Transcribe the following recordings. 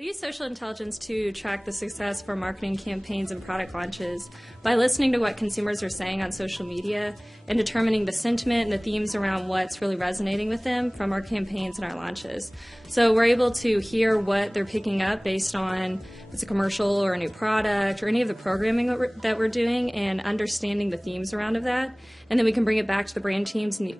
We use social intelligence to track the success for marketing campaigns and product launches by listening to what consumers are saying on social media and determining the sentiment and the themes around what's really resonating with them from our campaigns and our launches. So we're able to hear what they're picking up based on if it's a commercial or a new product or any of the programming that we're, that we're doing and understanding the themes around of that. And then we can bring it back to the brand teams and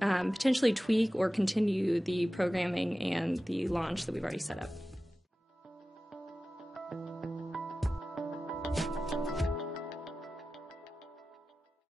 um, potentially tweak or continue the programming and the launch that we've already set up.